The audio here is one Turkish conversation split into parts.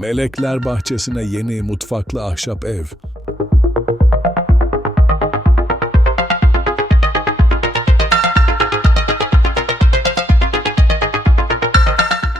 Melekler bahçesine yeni mutfaklı ahşap ev.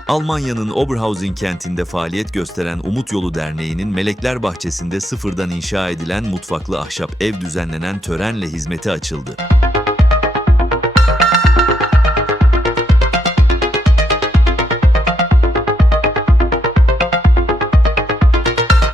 Almanya'nın Oberhausen kentinde faaliyet gösteren Umut Yolu Derneği'nin Melekler Bahçesi'nde sıfırdan inşa edilen mutfaklı ahşap ev düzenlenen törenle hizmete açıldı.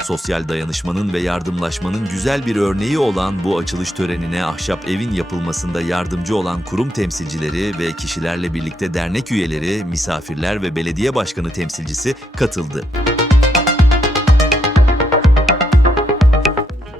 Sosyal dayanışmanın ve yardımlaşmanın güzel bir örneği olan bu açılış törenine ahşap evin yapılmasında yardımcı olan kurum temsilcileri ve kişilerle birlikte dernek üyeleri, misafirler ve belediye başkanı temsilcisi katıldı.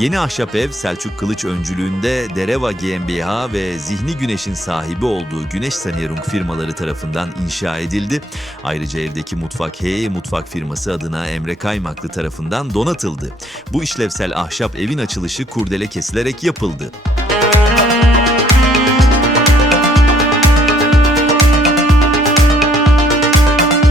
Yeni ahşap ev Selçuk Kılıç öncülüğünde Dereva GmbH ve Zihni Güneş'in sahibi olduğu Güneş Sanierung firmaları tarafından inşa edildi. Ayrıca evdeki mutfak HE Mutfak firması adına Emre Kaymaklı tarafından donatıldı. Bu işlevsel ahşap evin açılışı kurdele kesilerek yapıldı.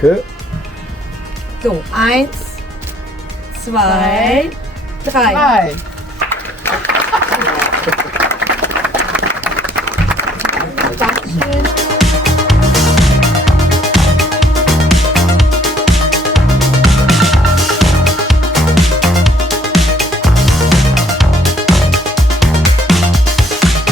Danke. So, eins, zwei, drei. Hi.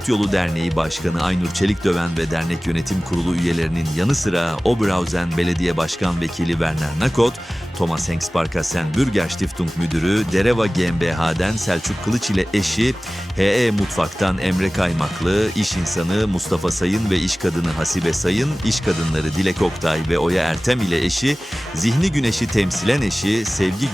Umut Yolu Derneği Başkanı Aynur Çelikdöven ve dernek yönetim kurulu üyelerinin yanı sıra Oberhausen Belediye Başkan Vekili Werner Nakot, Thomas Hanks Parkasen Bürger Stiftung Müdürü Dereva GmbH'den Selçuk Kılıç ile eşi, HE Mutfak'tan Emre Kaymaklı, iş insanı Mustafa Sayın ve iş kadını Hasibe Sayın, iş kadınları Dilek Oktay ve Oya Ertem ile eşi, Zihni Güneş'i temsilen eşi, Sevgi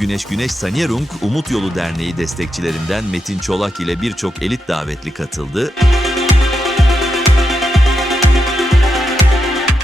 Güneş Güneş Sanierung, Umut Yolu Derneği destekçilerinden Metin Çolak ile birçok elit davetli katıldı.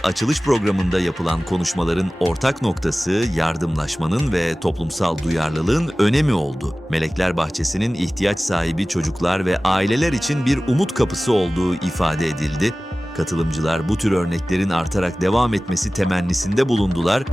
Açılış programında yapılan konuşmaların ortak noktası yardımlaşmanın ve toplumsal duyarlılığın önemi oldu. Melekler Bahçesi'nin ihtiyaç sahibi çocuklar ve aileler için bir umut kapısı olduğu ifade edildi. Katılımcılar bu tür örneklerin artarak devam etmesi temennisinde bulundular.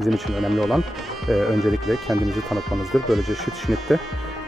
Bizim için önemli olan e, öncelikle kendimizi tanıtmamızdır. Böylece Şit Schnitt'te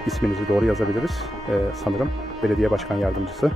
isminizi doğru yazabiliriz. E, sanırım belediye başkan yardımcısı.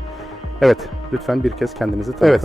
Evet, lütfen bir kez kendinizi tanıtın. Evet.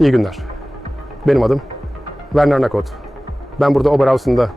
İyi günler. Benim adım Werner Nakot. Ben burada Oberhausen'da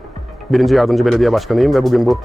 birinci yardımcı belediye başkanıyım ve bugün bu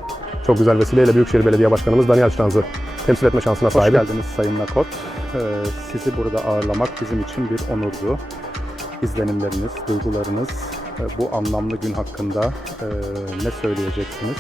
çok güzel vesileyle Büyükşehir Belediye Başkanımız Daniel Ştanz'ı temsil etme şansına Hoş sahibim. geldiniz Sayın Nakot. E, sizi burada ağırlamak bizim için bir onurdu. İzlenimleriniz, duygularınız e, bu anlamlı gün hakkında e, ne söyleyeceksiniz?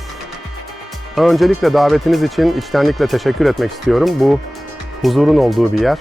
Öncelikle davetiniz için içtenlikle teşekkür etmek istiyorum. Bu huzurun olduğu bir yer.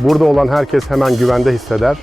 Burada olan herkes hemen güvende hisseder,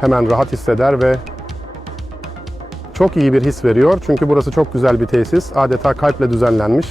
hemen rahat hisseder ve çok iyi bir his veriyor. Çünkü burası çok güzel bir tesis. Adeta kalple düzenlenmiş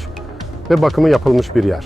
ve bakımı yapılmış bir yer.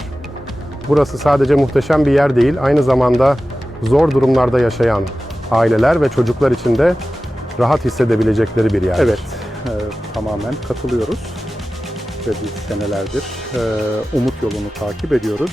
Burası sadece muhteşem bir yer değil, aynı zamanda zor durumlarda yaşayan aileler ve çocuklar için de rahat hissedebilecekleri bir yer. Evet, e, tamamen katılıyoruz. Biz senelerdir e, Umut yolunu takip ediyoruz.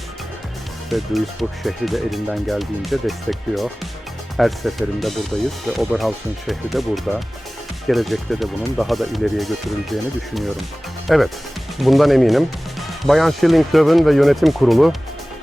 Ve Duisburg şehri de elinden geldiğince destekliyor. Her seferinde buradayız ve Oberhausen şehri de burada. Gelecekte de bunun daha da ileriye götürüleceğini düşünüyorum. Evet, bundan eminim. Bayan Schilling ve yönetim kurulu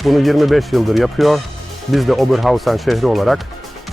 bunu 25 yıldır yapıyor. Biz de Oberhausen şehri olarak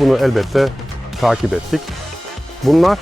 bunu elbette takip ettik. Bunlar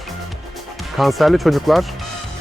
kanserli çocuklar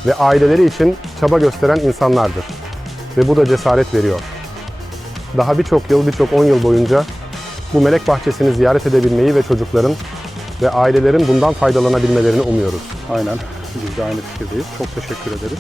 ve aileleri için çaba gösteren insanlardır. Ve bu da cesaret veriyor. Daha birçok yıl, birçok 10 yıl boyunca bu melek bahçesini ziyaret edebilmeyi ve çocukların ve ailelerin bundan faydalanabilmelerini umuyoruz. Aynen, biz de aynı fikirdeyiz. Çok teşekkür ederiz.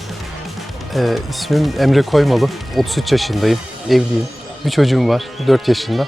Ee, ismim Emre Koymalı. 33 yaşındayım. Evliyim. Bir çocuğum var. 4 yaşında.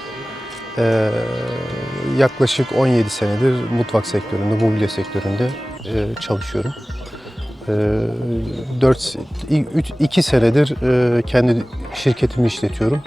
Ee, yaklaşık 17 senedir mutfak sektöründe, mobilya sektöründe e, çalışıyorum. E, 4, 2 senedir e, kendi şirketimi işletiyorum.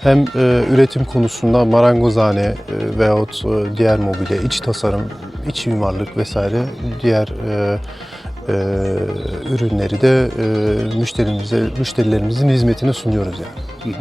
Hem e, üretim konusunda marangozhane e, veyahut diğer mobilya, iç tasarım, iç mimarlık vesaire diğer ürünleri de müşterimize, müşterilerimizin hizmetine sunuyoruz yani.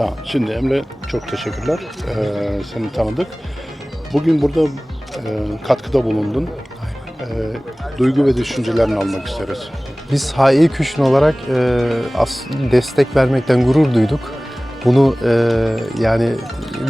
Tamam. Şimdi Emre çok teşekkürler. Ee, seni tanıdık. Bugün burada e, katkıda bulundun. Ee, duygu ve düşüncelerini almak isteriz. Biz HI Küçün olarak e, destek vermekten gurur duyduk. Bunu e, yani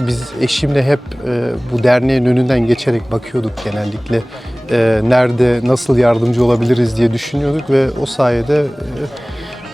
biz eşimle hep e, bu derneğin önünden geçerek bakıyorduk genellikle. E, nerede, nasıl yardımcı olabiliriz diye düşünüyorduk ve o sayede e,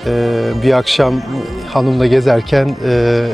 e, bir akşam hanımla gezerken e,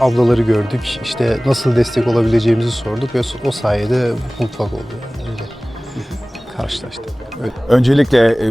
ablaları gördük. İşte nasıl destek olabileceğimizi sorduk ve o sayede mutfak oldu. Karşılaştık. Öyle. Öncelikle e,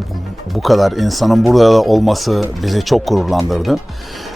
bu kadar insanın burada olması bizi çok gururlandırdı.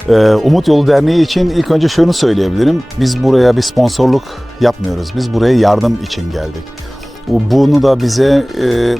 E, Umut Yolu Derneği için ilk önce şunu söyleyebilirim. Biz buraya bir sponsorluk yapmıyoruz. Biz buraya yardım için geldik. Bu- Bunu da bize e,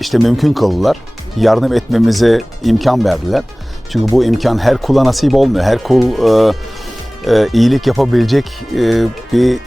işte mümkün kıldılar. Yardım etmemize imkan verdiler. Çünkü bu imkan her kula nasip olmuyor. Her kul iyilik yapabilecek bir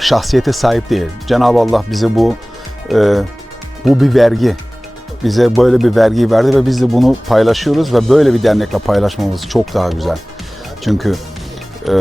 şahsiyete sahip değil. Cenab-ı Allah bize bu bu bir vergi. Bize böyle bir vergiyi verdi ve biz de bunu paylaşıyoruz ve böyle bir dernekle paylaşmamız çok daha güzel. Çünkü e,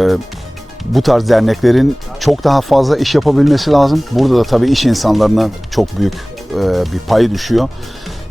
bu tarz derneklerin çok daha fazla iş yapabilmesi lazım. Burada da tabii iş insanlarına çok büyük e, bir pay düşüyor.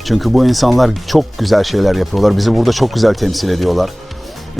Çünkü bu insanlar çok güzel şeyler yapıyorlar. Bizi burada çok güzel temsil ediyorlar.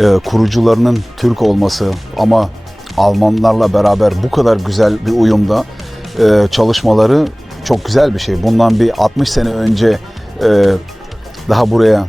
E, kurucularının Türk olması ama Almanlarla beraber bu kadar güzel bir uyumda e, çalışmaları çok güzel bir şey. Bundan bir 60 sene önce e, daha buraya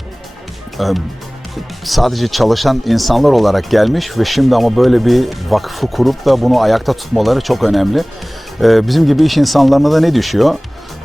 e, sadece çalışan insanlar olarak gelmiş ve şimdi ama böyle bir vakfı kurup da bunu ayakta tutmaları çok önemli. E, bizim gibi iş insanlarına da ne düşüyor?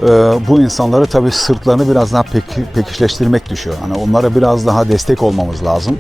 E, bu insanları tabii sırtlarını biraz daha pek, pekişleştirmek düşüyor. Hani onlara biraz daha destek olmamız lazım.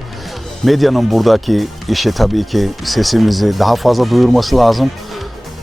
Medyanın buradaki işi tabii ki sesimizi daha fazla duyurması lazım.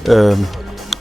E,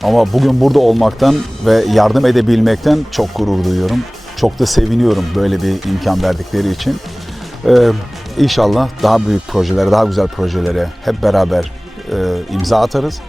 ama bugün burada olmaktan ve yardım edebilmekten çok gurur duyuyorum. Çok da seviniyorum böyle bir imkan verdikleri için. Ee, inşallah daha büyük projelere, daha güzel projelere hep beraber e, imza atarız.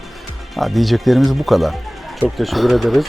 Ha, diyeceklerimiz bu kadar. Çok teşekkür ederiz.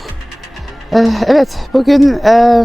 Ee, Evet, bugün e,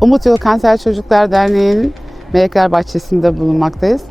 Umut Yolu Kanser Çocuklar Derneği'nin Melekler Bahçesi'nde bulunmaktayız.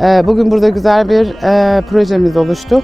E, Bugün burada güzel bir e, projemiz oluştu.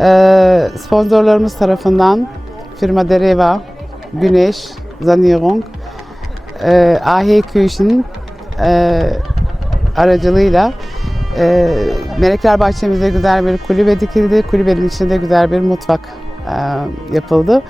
E, Sponsorlarımız tarafından firma Dereva, Güneş, Sanierung, e, AH Küchen e, aracılığıyla e, Melekler Bahçemizde güzel bir kulübe dikildi. Kulübenin içinde güzel bir mutfak e, yapıldı.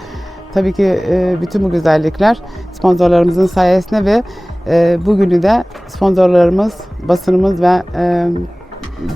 Tabii ki e, bütün bu güzellikler sponsorlarımızın sayesinde ve e, bugünü de sponsorlarımız, basınımız ve e,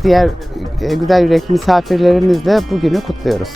diğer e, güzel yürekli misafirlerimizle bugünü kutluyoruz.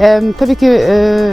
E, tabii ki e,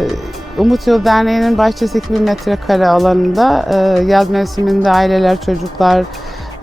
Umut Yolu Derneği'nin bahçesi 2000 metrekare alanında e, yaz mevsiminde aileler, çocuklar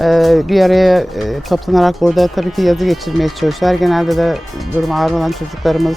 e, bir araya e, toplanarak burada tabii ki yazı geçirmeye çalışıyorlar. Genelde de durum ağır olan çocuklarımız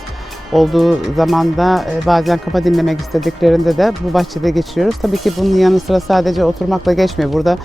olduğu zaman da e, bazen kafa dinlemek istediklerinde de bu bahçede geçiriyoruz. Tabii ki bunun yanı sıra sadece oturmakla geçmiyor. Burada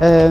e,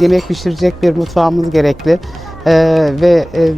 yemek pişirecek bir mutfağımız gerekli E, ve e,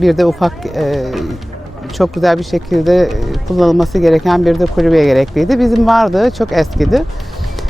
bir de ufak e, çok güzel bir şekilde e, kullanılması gereken bir de kulübe gerekliydi. Bizim vardı, çok eskidi.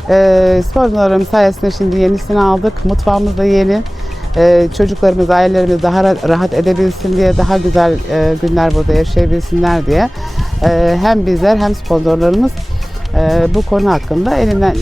E, sponsorlarım sayesinde şimdi yenisini aldık. Mutfağımız da yeni. E, çocuklarımız, ailelerimiz daha ra- rahat edebilsin diye, daha güzel e, günler burada yaşayabilsinler diye e, hem bizler hem sponsorlarımız e, bu konu hakkında elinden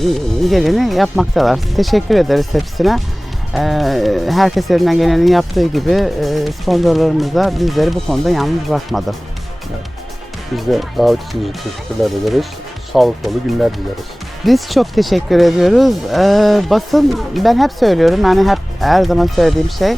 geleni yapmaktalar. Teşekkür ederiz hepsine. E, herkes elinden geleni yaptığı gibi e, sponsorlarımız da bizleri bu konuda yalnız bırakmadı. Biz de davetiniz için teşekkürler ederiz. Sağlıklı günler dileriz. Biz çok teşekkür ediyoruz. Ee, basın, ben hep söylüyorum yani hep her zaman söylediğim şey.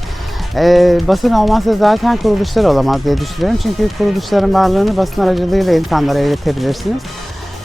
ee, basın olmazsa zaten kuruluşlar olamaz diye düşünüyorum. Çünkü kuruluşların varlığını basın aracılığıyla insanlara iletebilirsiniz.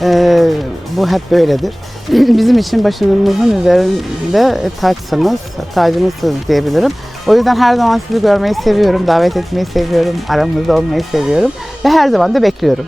Ee, bu hep böyledir. bizim için başımızın üzerinde taçsınız, tacımızsınız diyebilirim. O yüzden her zaman sizi görmeyi seviyorum, davet etmeyi seviyorum, aramızda olmayı seviyorum ve her zaman da bekliyorum.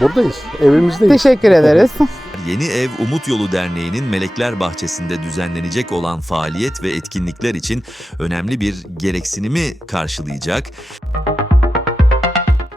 Buradayız, evimizdeyiz. Teşekkür ederiz. Yeni Ev Umut Yolu Derneği'nin Melekler Bahçesi'nde düzenlenecek olan faaliyet ve etkinlikler için önemli bir gereksinimi karşılayacak.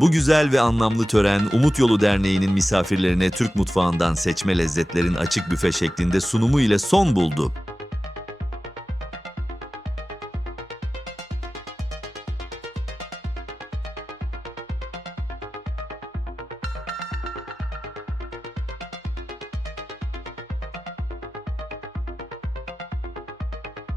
Bu güzel ve anlamlı tören Umut Yolu Derneği'nin misafirlerine Türk mutfağından seçme lezzetlerin açık büfe şeklinde sunumu ile son buldu.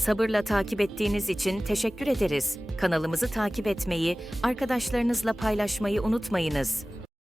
Sabırla takip ettiğiniz için teşekkür ederiz. Kanalımızı takip etmeyi, arkadaşlarınızla paylaşmayı unutmayınız.